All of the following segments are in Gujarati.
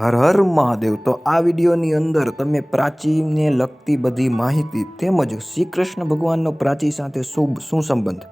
હર હર મહાદેવ. તો આ વિડીયોની અંદર તમે પ્રાચીને લગતી બધી માહિતી તેમજ શ્રી કૃષ્ણ ભગવાનનો પ્રાચી સાથે શું શું સંબંધ?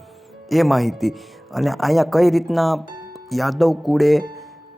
એ માહિતી. અને અહીંયા કઈ રીતના યાદવ કુળે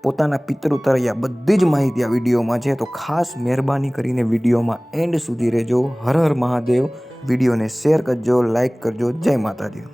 પોતાના પિતૃ તરૈયા બધી જ માહિતી આ વિડીયોમાં છે. તો ખાસ મહેરબાની કરીને વિડીયોમાં એન્ડ સુધી રહેજો. હર હર મહાદેવ. વિડીયોને શેર કરજો, લાઈક કરજો. જય માતાજી.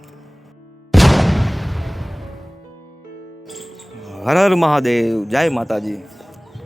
હર હર મહાદેવ. જય માતાજી.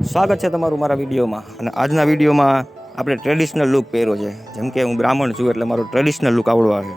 સ્વાગત છે તમારું મારા વિડીયોમાં. અને આજના વિડીયોમાં આપણે ટ્રેડિશનલ લુક પહેર્યો છે. જેમ કે હું બ્રાહ્મણ છું એટલે મારો ટ્રેડિશનલ લુક આવડો આવે.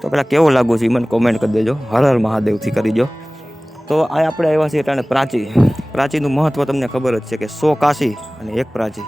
તો પેલા કેવો લાગુ છે એ મને કોમેન્ટ કરી દેજો. હર હર મહાદેવથી કરીજો તો આ આપણે આવ્યા છીએ એટલે પ્રાચી. પ્રાચીનું મહત્ત્વ તમને ખબર જ છે કે સો કાશી અને એક પ્રાચી.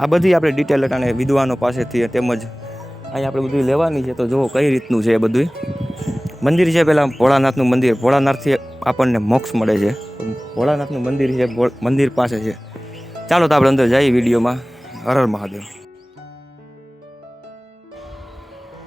આ બધી આપણે ડિટેલ અટાણે વિદ્વાનો પાસેથી તેમજ અહીંયા આપણે બધું લેવાની છે. તો જુઓ કઈ રીતનું છે એ બધું મંદિર છે પહેલાં ભોળાનાથનું મંદિર. ભોળાનાથથી આપણને મોક્ષ મળે છે. ભોળાનાથનું મંદિર છે મંદિર પાસે છે. ચાલો તો આપણે અંદર જઈએ વિડીયોમાં. હર હર મહાદેવ.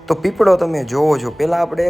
તો પીપળો તમે જોવો છો. પહેલાં આપણે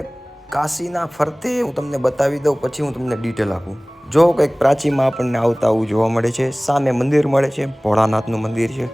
કાશીના ફરતે હું તમને બતાવી દઉં, પછી હું તમને ડિટેલ આપું. જો કંઈક પ્રાચીમાં આપણને આવતા આવું જોવા મળે છે, સામે મંદિર મળે છે, ભોળાનાથનું મંદિર છે,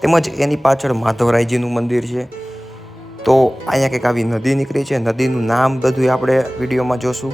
તેમજ એની પાછળ માધવરાયજીનું મંદિર છે. તો અહીંયા કંઈક આવી નદી નીકળી છે. નદીનું નામ બધું આપણે વિડીયોમાં જોશું.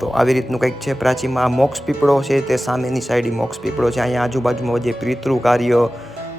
તો આવી રીતનું કંઈક છે પ્રાચીમાં મોક્ષ પીપળો છે તે સામેની સાઈડ મોક્ષ પીપળો છે. અહીંયા આજુબાજુમાં જે પિતૃ કાર્ય,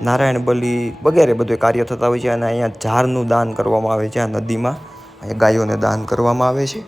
નારાયણ બલિ વગેરે બધું કાર્ય થતા હોય છે અને અહીંયા ઝાડનું દાન કરવામાં આવે છે આ નદીમાં. અહીંયા ગાયોને દાન કરવામાં આવે છે.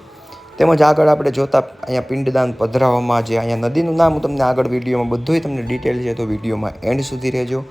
તેમજ આગળ આપણે જોતા અહીંયા પિંડદાન પધરાવવામાં જે અહીંયા નદીનું નામ હું તમને આગળ વિડીયોમાં બધુંય તમને ડિટેલ છે તો વિડીયોમાં એન્ડ સુધી રહેજો.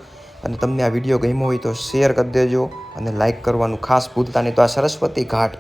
અને તમને આ વીડિયો ગમ્યો હોય તો શેર કરી દેજો અને લાઇક કરવાનું ખાસ ભૂલતા નહીં. તો આ સરસ્વતી ઘાટ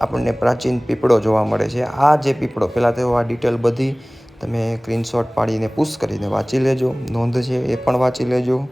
આપણને પ્રાચીન પીપળો જોવા મળે છે. આ જે પીપળો, પહેલાં તો આ ડિટેલ બધી તમે સ્ક્રીનશોટ પાડીને પુશ કરીને વાંચી લેજો. નોંધ છે એ પણ વાંચી લેજો.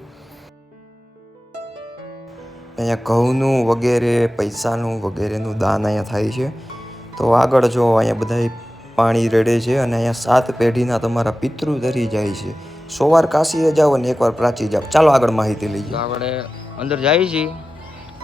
અહીંયા ઘઉંનું વગેરે, પૈસાનું વગેરેનું દાન અહીંયા થાય છે. તો આગળ જો અહીંયા બધા પાણી રેડે છે અને અહીંયા સાત પેઢીના તમારા પિતૃ ધરી જાય છે. સોવાર કાશીએ જાઓ અને એકવાર પ્રાચી જાઓ. ચાલો આગળ માહિતી લઈએ. આપણે અંદર જઈએ છીએ.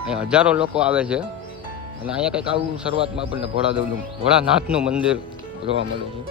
અહીંયા હજારો લોકો આવે છે. અને અહીંયા કંઈક આવું શરૂઆતમાં આપણને ભોળાદેવનું ભોળાનાથનું મંદિર જોવા મળે છે.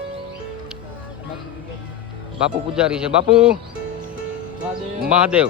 બાપુ પૂજારી છે. બાપુ! મહાદેવ.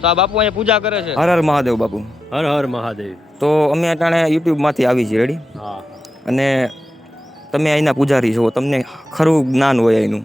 તો આ બાપુ અહીંયા પૂજા કરે છે? હર હર મહાદેવ બાપુ. હર હર મહાદેવ. તો અમે અટાણે યુટ્યુબમાંથી આવી છીએ રેડી અને તમે અહીંના પૂજારી છો તમને ખરું જ્ઞાન હોય અહીંનું.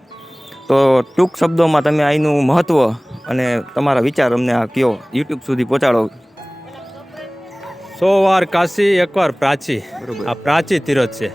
તો ટૂંક શબ્દોમાં તમે અહીંનું મહત્ત્વ અને તમારા વિચાર અમને આ કયો યુટ્યુબ સુધી પહોંચાડો. સો વાર કાશી એકવાર પ્રાચી. બરોબર. આ પ્રાચી તીરથ છે.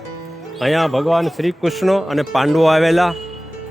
અહીંયા ભગવાન શ્રી કૃષ્ણ અને પાંડવો આવેલા.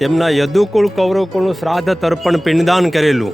તેમના યદુકુળ કૌરવકુળનું શ્રાદ્ધ તર્પણ પિંડદાન કરેલું.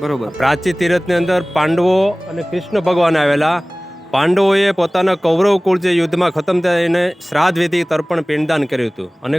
બરોબર. પ્રાચી તીરથની અંદર પાંડવો અને કૃષ્ણ ભગવાન આવેલા. પાંડવોએ પોતાના કૌરવકુળ જે યુદ્ધમાં ખતમ થયા એને શ્રાદ્ધ વિધિ તર્પણ પિંડદાન કર્યું હતું. અને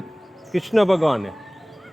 કૃષ્ણ ભગવાને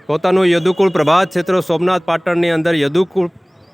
પોતાનું યદુકુળ પ્રભાત ક્ષેત્ર સોમનાથ પાટણની અંદર યદુકુળ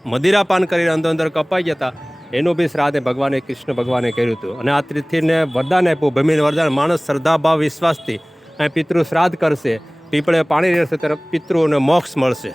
મદિરાપાન કરીને અંદર અંદર કપાઈ ગયા હતા. એનું બી શ્રાદ્ધ ભગવાને કૃષ્ણ ભગવાને કર્યું હતું. અને આ તિથિને વરદાન આપ્યું. ભૂમિને વરદાન માણસ શ્રદ્ધાભાવ વિશ્વાસથી અહીં પિતૃ શ્રાદ્ધ કરશે. પીપળે પાણી રહેશે ત્યારે પિતૃઓને મોક્ષ મળશે.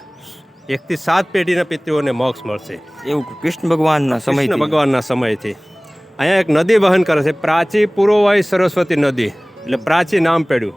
એકથી સાત પેઢીના પિતૃઓને મોક્ષ મળશે. એવું કૃષ્ણ ભગવાનના સમય ભગવાનના સમયથી. અહીંયા એક નદી વહન કરે છે. પ્રાચી પૂર્વવાય સરસ્વતી નદી. એટલે પ્રાચી નામ પડ્યું.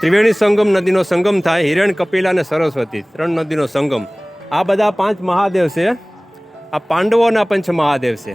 ત્રિવેણી સંગમ નદીનો સંગમ થાય. હિરણ કપિલા અને સરસ્વતી. ત્રણ નદીનો સંગમ. આ બધા પાંચ મહાદેવ છે. આ પાંડવોના પંચ મહાદેવ છે.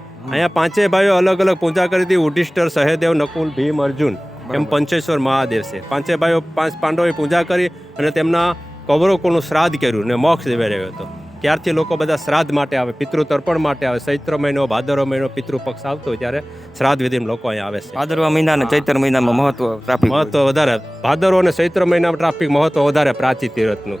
અહીંયા પાંચેય ભાઈઓ અલગ અલગ પૂજા કરી હતી. ઉઢિષ્ઠર સહદેવ નકુલ ભીમ અર્જુન એમ પંચેશ્વર મહાદેવ છે. પાંચે ભાઈઓ પાંચ પાંડવોએ પૂજા કરી અને તેમના કૌરવકોનું શ્રાદ્ધ કર્યું ને મોક્ષ દેવાયો હતો. ત્યારથી લોકો બધા શ્રાદ્ધ માટે આવે પિતૃ તર્પણ માટે આવે. ચૈત્ર મહિનો ભાદરવો મહિનો પિતૃ પક્ષ આવતો હોય ત્યારે શ્રાદ્ધ વિધિમાં લોકો અહીંયા આવે છે. ભાદરવા મહિના અને ચૈત્ર મહિનામાં મહત્વ ટ્રાફિક મહત્વ વધારે. ભાદરવો અને ચૈત્ર મહિનામાં ટ્રાફિક મહત્વ વધારે પ્રાચી તીરથનું.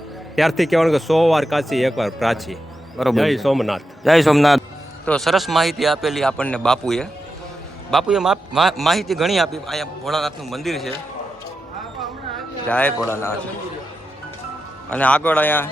ત્યારથી કહેવાનું કે સો વાર કાશી એકવાર પ્રાચી. બરોબર જય સોમનાથ. જય સોમનાથ. તો સરસ માહિતી આપેલી આપણને બાપુએ. બાપુએ માહિતી ઘણી આપી. અહીંયા ભોળાનાથનું મંદિર છે. જય ભોળાનાથ. અને આગળ અહીંયા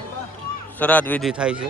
શ્રાદ્ધ વિધિ થાય છે.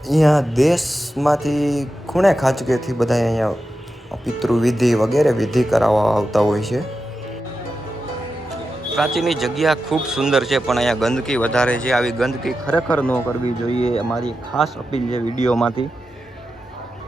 અહીંયા દેશમાંથી ખૂણે ખાંચકેથી બધા અહીંયા પિતૃ વિધિ વગેરે વિધિ કરાવવા આવતા હોય છે. પ્રાચીનની જગ્યા ખૂબ સુંદર છે, પણ અહીંયા ગંદકી વધારે છે. આવી ગંદકી ખરેખર ન કરવી જોઈએ. અમારી ખાસ અપીલ છે વિડીયોમાંથી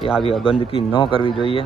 કે આવી ગંદકી ન કરવી જોઈએ.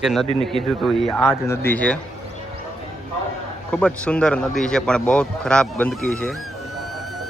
જે નદીને કીધું હતું એ આ જ નદી છે. ખૂબ જ સુંદર નદી છે, પણ બહુ ખરાબ ગંદકી છે.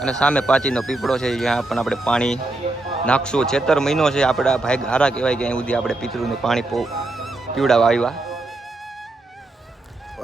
અને સામે પાચીનો પીપળો છે, જ્યાં પણ આપણે પાણી નાખશું. છેતર મહિનો છે, આપણા ભાઈ હારા કહેવાય કે અહીં સુધી આપણે પિતૃને પાણી પીવડાવવા આવ્યા.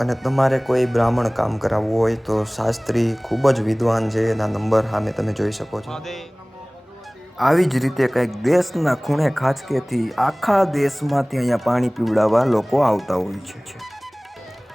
અને તમારે કોઈ બ્રાહ્મણ કામ કરાવવું હોય તો શાસ્ત્રી ખૂબ જ વિદ્વાન છે. એના નંબર સામે તમે જોઈ શકો છો. આવી જ રીતે કંઈક દેશના ખૂણે ખાચકેથી આખા દેશમાંથી અહીંયા પાણી પીવડાવવા લોકો આવતા હોય છે.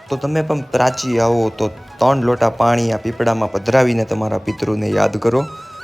તો તમે પણ પ્રાચી આવો તો ત્રણ લોટા પાણી આ પીપળામાં પધરાવીને તમારા પિતૃને યાદ કરો.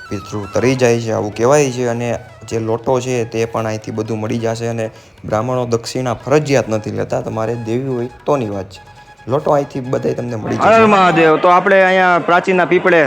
પિતૃ તરી જાય છે, આવું કહેવાય છે અને જે લોટો છે તે પણ અહીંથી બધું મળી જશે અને બ્રાહ્મણો દક્ષિણા ફરજિયાત નથી લેતા. તમારે દેવી હોય તોની વાત છે. લોટો અહીંથી બધાય તમને મળી જશે. હર મહાદેવ તો આપણે અહીંયા પ્રાચીના પીપળે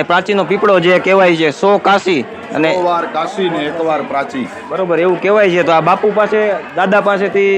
એ પ્રાચીનો પીપળો જે કહેવાય છે સો કાશી અને વાર કાશી ને એકવાર પ્રાચી. બરોબર એવું કહેવાય છે. તો આ બાપુ પાસે દાદા પાસેથી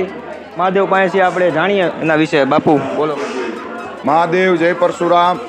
મહાદેવ પાસેથી આપણે જાણીએ એના વિશે. બાપુ બોલો. મહાદેવ જય પરશુરામ.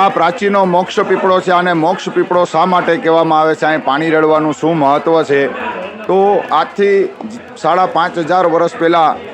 આ પ્રાચીનો મોક્ષ પીપળો છે અને મોક્ષ પીપળો શા માટે કહેવામાં આવે છે? અહીં પાણી રેડવાનું શું મહત્ત્વ છે? તો આજથી સાડા પાંચ હજાર વર્ષ પહેલાં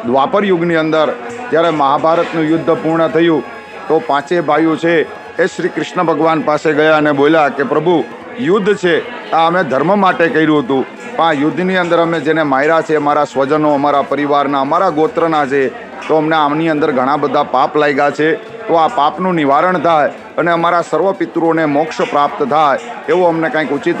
દ્વાપર યુગની અંદર જ્યારે મહાભારતનું યુદ્ધ પૂર્ણ થયું તો પાંચે ભાઈઓ છે એ શ્રી કૃષ્ણ ભગવાન પાસે ગયા અને બોલ્યા કે પ્રભુ, યુદ્ધ છે, આ અમે ધર્મ માટે કર્યું હતું. પણ આ યુદ્ધની અંદર અમે જેને માર્યા છે, અમારા સ્વજનો, અમારા પરિવારના, અમારા ગોત્રના છે, તો અમને આમની અંદર ઘણા બધા પાપ લાગ્યા છે. તો આ પાપનું નિવારણ થાય અને અમારા સર્વ પિતૃઓને મોક્ષ પ્રાપ્ત થાય એવો અમને કંઈક ઉચિત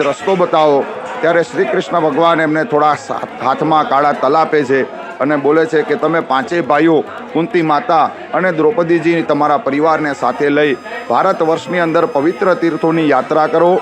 રસ્તો બતાવો. ત્યારે શ્રી કૃષ્ણ ભગવાન એમને થોડા હાથમાં કાળા તલાપે છે અને બોલે છે કે તમે પાંચેય ભાઈઓ, કુંતી માતા અને દ્રૌપદીજી તમારા પરિવારને સાથે લઈ ભારત વર્ષની અંદર પવિત્ર તીર્થોની યાત્રા કરો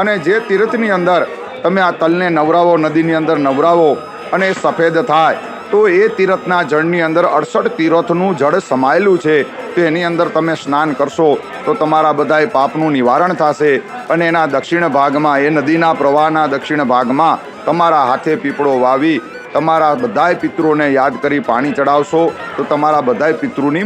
અને જે તીર્થની અંદર તમે આ તલને નવરાવો, નદીની અંદર નવરાવો અને સફેદ થાય, તો એ તીરથના જળની અંદર અડસઠ તીરથનું જળ સમાયેલું છે, તો એની અંદર તમે સ્નાન કરશો. તો તમારા બધાય પાપનું નિવારણ થશે અને એના દક્ષિણ ભાગમાં, એ નદીના પ્રવાહના દક્ષિણ ભાગમાં તમારા હાથે પીપળો વાવી તમારા બધાય પિતૃઓને યાદ કરી પાણી ચડાવશો તો તમારા બધાય પિતૃની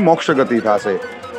મોક્ષ ગતિ થશે.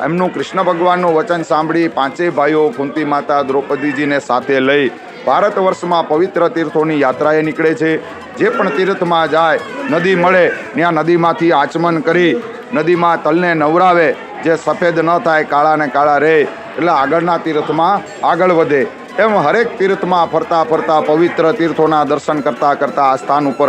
એમનું કૃષ્ણ ભગવાનનું વચન સાંભળી પાંચેય ભાઈઓ કુંતી માતા દ્રૌપદીજીને સાથે લઈ ભારત વર્ષમાં પવિત્ર તીર્થોની યાત્રાએ નીકળે છે. જે પણ તીર્થમાં જાય, નદી મળે, ત્યાં નદીમાંથી આચમન કરી નદીમાં તલને નવરાવે જે સફેદ ન થાય, કાળા ને કાળા રહે, એટલે આગળના તીર્થમાં આગળ વધે. એમ હરેક તીર્થમાં ફરતા ફરતા પવિત્ર તીર્થોના દર્શન કરતા કરતા આ સ્થાન ઉપર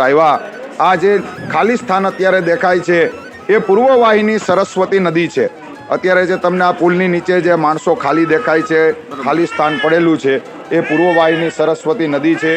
આવ્યા. આ જે ખાલી સ્થાન અત્યારે દેખાય છે, એ પૂર્વવાહિની સરસ્વતી નદી છે. અત્યારે જે તમને આ પુલની નીચે જે માણસો ખાલી દેખાય છે, ખાલી સ્થાન પડેલું છે, એ પૂર્વવાહિની સરસ્વતી નદી છે.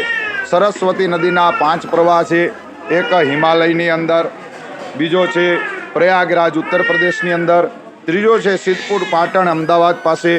સરસ્વતી નદીના પાંચ પ્રવાહ છે, એક હિમાલયની અંદર, બીજો છે પ્રયાગરાજ ઉત્તર પ્રદેશની અંદર ત્રીજો છે સિદ્ધપુર પાટણ અમદાવાદ પાસે.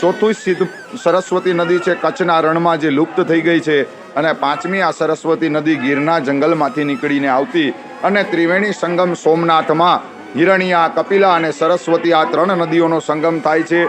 ચોથું સિદ્ધ સરસ્વતી નદી છે કચ્છના રણમાં જે લુપ્ત થઈ ગઈ છે અને પાંચમી આ સરસ્વતી નદી ગીરના જંગલમાંથી નીકળીને આવતી અને ત્રિવેણી સંગમ સોમનાથમાં હિરણિયા, કપિલા અને સરસ્વતી આ ત્રણ નદીઓનો સંગમ થાય છે.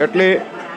એટલે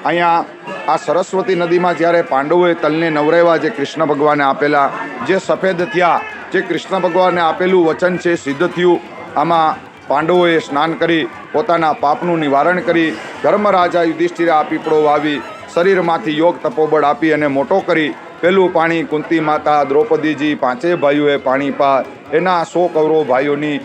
અહીંયા આ સરસ્વતી નદીમાં જ્યારે પાંડવોએ તલને નવરેવા જે કૃષ્ણ ભગવાને આપેલા, જે સફેદ થયા, જે કૃષ્ણ ભગવાને આપેલું વચન છે, સિદ્ધ થયું. આમાં પાંડવોએ સ્નાન કરી પોતાના પાપનું નિવારણ કરી ધર્મરાજા યુધિષ્ઠિરે આ પીપળો વાવી શરીરમાંથી યોગ તપોબળ આપી અને મોટો કરી પેલું પાણી કુંતી માતા દ્રૌપદીજી પાંચેય ભાઈઓએ પાણી પા. એના સો કૌરવ ભાઈઓની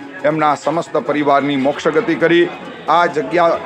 એમના સમસ્ત પરિવારની મોક્ષ ગતિ કરી. આ જગ્યા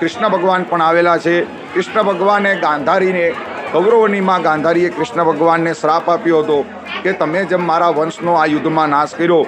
કૃષ્ણ ભગવાન પણ આવેલા છે. કૃષ્ણ ભગવાને ગાંધારીને, કૌરવોની ગાંધારીએ કૃષ્ણ ભગવાનને શ્રાપ આપ્યો હતો કે તમે જેમ મારા વંશનો આ યુદ્ધમાં નાશ કર્યો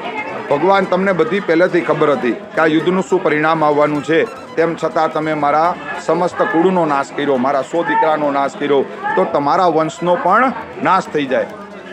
ભગવાન તમને બધી પહેલેથી ખબર હતી કે આ યુદ્ધનું શું પરિણામ આવવાનું છે. તેમ છતાં તમે મારા સમસ્ત કુળનો નાશ કર્યો, મારા સો દીકરાનો નાશ કર્યો. તો તમારા વંશનો પણ નાશ થઈ જાય.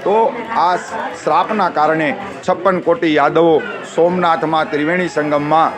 તો આ શ્રાપના કારણે છપ્પન કોટી યાદવો સોમનાથમાં ત્રિવેણી સંગમમાં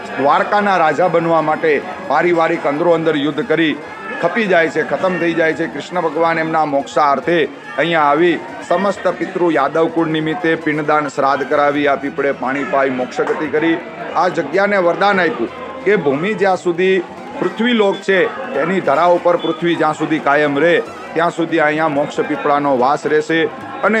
દ્વારકાના રાજા બનવા માટે પારિવારિક અંદરો અંદર યુદ્ધ કરી ખપી જાય છે, ખતમ થઈ જાય છે. કૃષ્ણ ભગવાન એમના મોક્ષાર્થે અહીંયા આવી સમસ્ત પિતૃ યાદવ કુળ નિમિત્તે પિંડદાન શ્રાદ્ધ કરાવી, આ પીપળે પાણી પાઈ મોક્ષગતિ કરી. આ જગ્યાને વરદાન આપ્યું કે ભૂમિ જ્યાં સુધી પૃથ્વીલોક છે એની ધરા ઉપર પૃથ્વી જ્યાં સુધી કાયમ રહે, ત્યાં સુધી અહીંયા મોક્ષ પીપળાનો વાસ રહેશે. અને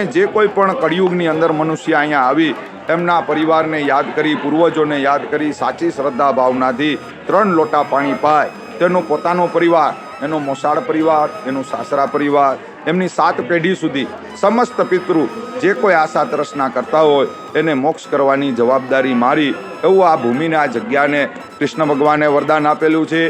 જે કોઈ પણ કળિયુગની અંદર મનુષ્ય અહીંયા આવી એમના પરિવારને યાદ કરી, પૂર્વજોને યાદ કરી સાચી શ્રદ્ધા ભાવનાથી ત્રણ લોટા પાણી પાય. તેનો પોતાનો પરિવાર, એનો મોસાળ પરિવાર, એનો સાસરા પરિવાર, એમની સાત પેઢી સુધી સમસ્ત પિતૃ જે કોઈ આશા તરસના કરતા હોય એને મોક્ષ કરવાની જવાબદારી મારી. એવું આ ભૂમિને, આ જગ્યાને કૃષ્ણ ભગવાને વરદાન આપેલું છે.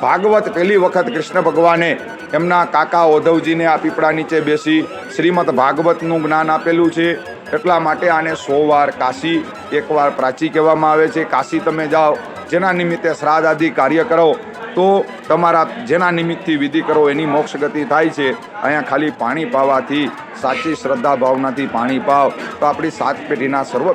ભાગવત પહેલી વખત કૃષ્ણ ભગવાને એમના કાકા ઓધવજીને આ પીપળા નીચે બેસી શ્રીમદ ભાગવતનું જ્ઞાન આપેલું છે. એટલા માટે આને સો વાર કાશી એકવાર પ્રાચી કહેવામાં આવે છે. કાશી તમે જાઓ જેના નિમિત્તે શ્રાદ્ધ આદિ કાર્ય કરો તો તમારા જેના નિમિત્તથી વિધિ કરો એની મોક્ષ ગતિ થાય છે. અહીંયા ખાલી પાણી પાવાથી સાચી શ્રદ્ધા ભાવનાથી પાણી પાવ તો આપણી સાત પેઢીના સર્વ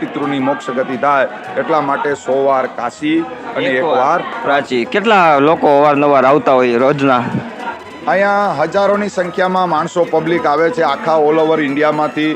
પિતૃની મોક્ષ ગતિ થાય. એટલા માટે સો વાર કાશી અને એકવાર પ્રાચી. કેટલા લોકો અવારનવાર આવતા હોય રોજના? અહીંયા હજારોની સંખ્યામાં માણસો પબ્લિક આવે છે. આખા ઓલ ઓવર ઇન્ડિયામાંથી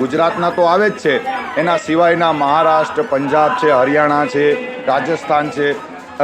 ગુજરાતના તો આવે જ છે. એના સિવાયના મહારાષ્ટ્ર પંજાબ છે હરિયાણા છે રાજસ્થાન છે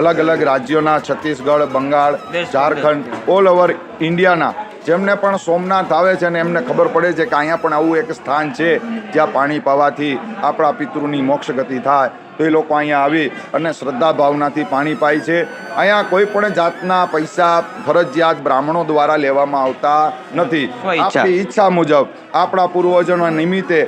અલગ અલગ રાજ્યોના છત્તીસગઢ બંગાળ ઝારખંડ ઓલ ઓવર ઇન્ડિયાના. જેમને પણ સોમનાથ આવે છે અને એમને ખબર પડે છે કે અહીંયા પણ આવું એક સ્થાન છે જ્યાં પાણી પાવાથી આપણા પિતૃની મોક્ષ ગતિ થાય. તો એ લોકો અહીંયા આવી અને શ્રદ્ધા ભાવનાથી પાણી પાય છે. અહીંયા કોઈ પણ જાતના પૈસા ફરજિયાત બ્રાહ્મણો દ્વારા લેવામાં આવતા નથી. આપણી ઈચ્છા મુજબ આપણા પૂર્વજોના નિમિત્તે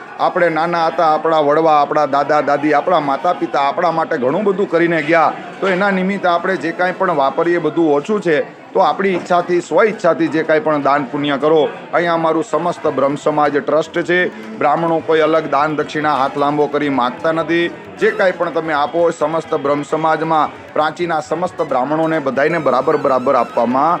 આપણે નાના હતા આપણા વડવા આપણા દાદા દાદી આપણા માતા પિતા આપણા માટે ઘણું બધું કરીને ગયા. તો એના નિમિત્તે આપણે જે કાંઈ પણ વાપરીએ બધું ઓછું છે. તો આપણી ઈચ્છાથી, સ્વ ઈચ્છાથી જે કાંઈ પણ દાન પુણ્ય કરો, અહીંયા અમારું સમસ્ત બ્રહ્મ સમાજ ટ્રસ્ટ છે. બ્રાહ્મણો કોઈ અલગ દાન દક્ષિણા હાથ લાંબો કરી માગતા નથી. જે કાંઈ પણ તમે આપો સમસ્ત બ્રહ્મ સમાજમાં પ્રાચીના સમસ્ત બ્રાહ્મણોને બધાને બરાબર બરાબર આપવામાં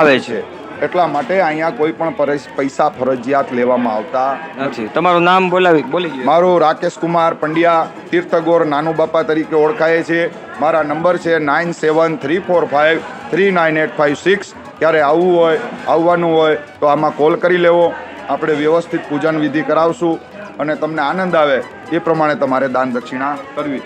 આવે છે. એટલા માટે અહીંયા કોઈ પણ પૈસા ફરજિયાત લેવામાં આવતા નથી. તમારું નામ બોલાવી બોલી મારું રાકેશ કુમાર પંડ્યા તીર્થગોર નાનું બાપા તરીકે ઓળખાય છે. મારા નંબર છે nine seven three four five three nine eight five six. ક્યારે આવવું હોય આવવાનું હોય તો આમાં કોલ કરી લેવો. આપણે વ્યવસ્થિત પૂજન વિધિ કરાવશું અને તમને આનંદ આવે એ પ્રમાણે તમારે દાન દક્ષિણા કરવી.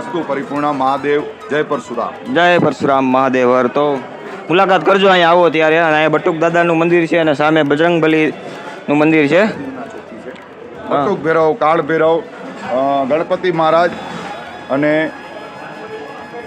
અસ્તુ પરિપૂર્ણ મહાદેવ જય પરશુરામ. જય પરશુરામ મહાદેવ તો મુલાકાત કરજો અહીંયા આવો ત્યારે. અને અહીંયા બટુક દાદાનું મંદિર છે અને સામે બજરંગ બલીનું મંદિર છે. બટુક ભૈરવ કાળ ભૈરવ ગણપતિ મહારાજ અને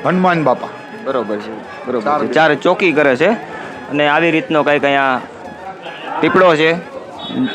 હનુમાન બાપા. બરોબર છે બરોબર ચાર ચોકી કરે છે અને આવી રીતનો કંઈક અહીંયા પીપળો છે.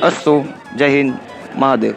અસ્તુ જય હિન્દ મહાદેવ.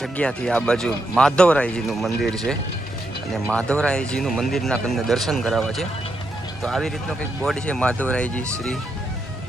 જગ્યાથી આ બાજુ માધવરાયજીનું મંદિર છે. અને માધવરાયજીનું મંદિરના તમને દર્શન કરાવવા છે. તો આવી રીતનો કંઈક બોર્ડ છે, માધવરાયજી શ્રી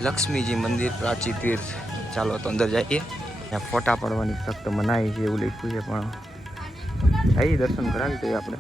લક્ષ્મીજી મંદિર, પ્રાચી તીર્થ. ચાલો તો અંદર જઈએ. ત્યાં ફોટા પાડવાની ફક્ત મનાઈ છે એવું લખ્યું છે, પણ આવી દર્શન કરાવી દઈએ આપણે.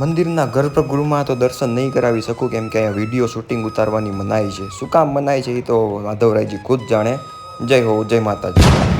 મંદિરના ગર્ભગૃહમાં તો દર્શન નહીં કરાવી શકું કેમ કે અહીંયા વીડિયો શૂટિંગ ઉતારવાની મનાઈ છે. શું કામ મનાઈ છે એ તો માધવરાયજી ખુદ જાણે. જય હો, જય માતાજી.